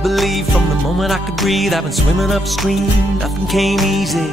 I believe from the moment I could breathe, I've been swimming upstream. Nothing came easy.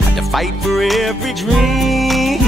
Had to fight for every dream.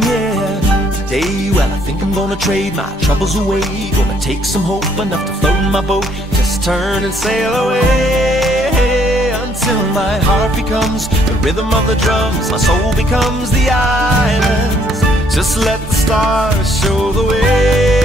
Yeah. Today, well, I think I'm gonna trade my troubles away. Gonna take some hope enough to float in my boat. Just turn and sail away until my heart becomes the rhythm of the drums. My soul becomes the islands. Just let the stars show the way.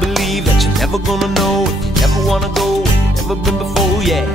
Believe that you're never gonna know if you never wanna go where you've never been before, yeah.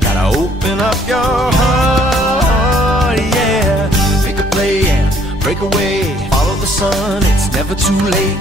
Gotta open up your heart, yeah. Make a play and break away. Follow the sun, it's never too late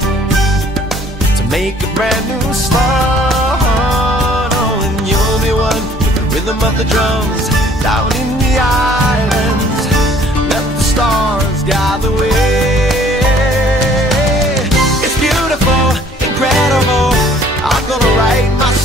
to make a brand new start. Oh, and you'll be one with the rhythm of the drums down in the islands.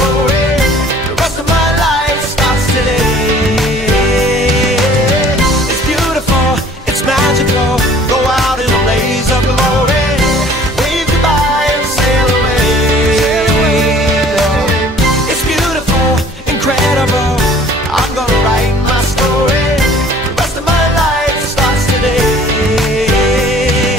My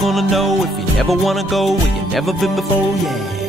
gonna know if you never wanna go where you never been before, yeah.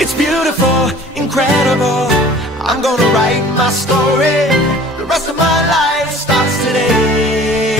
It's beautiful, incredible. I'm gonna write my story. The rest of my life starts today.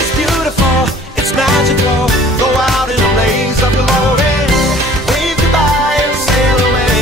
It's beautiful, it's magical. Go out in a blaze of glory. Wave goodbye and sail away.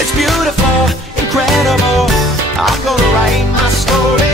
It's beautiful, incredible. I'm gonna write my story